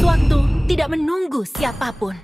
Waktu tidak menunggu siapa pun.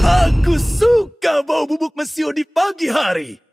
Aku suka bau bubuk mesio di pagi hari.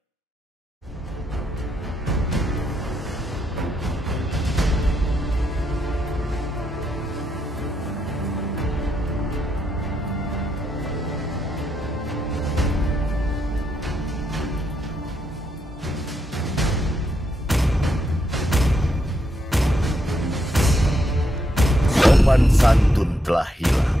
Sopan santun telah hilang.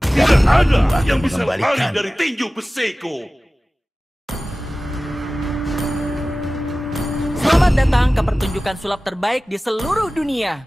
Tidak ada yang bisa mengembalikan. lari dari tinju besiku. Selamat datang ke pertunjukan sulap terbaik di seluruh dunia.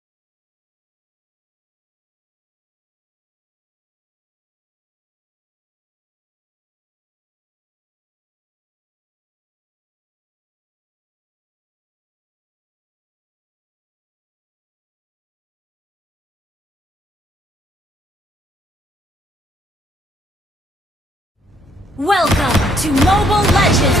Welcome to Mobile Legends!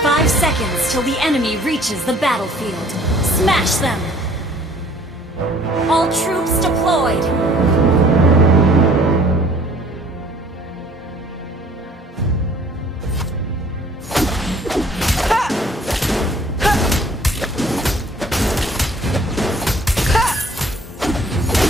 Five seconds till the enemy reaches the battlefield. Smash them! All troops deployed!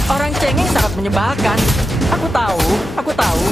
Orang cengeng sangat menyebalkan. Aku tahu, aku tahu.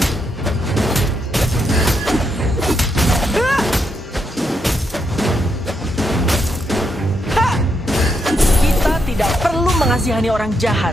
Kita tidak perlu mengasihani orang jahat.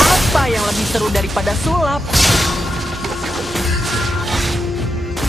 Apa yang lebih seru daripada sulap?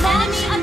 Enemy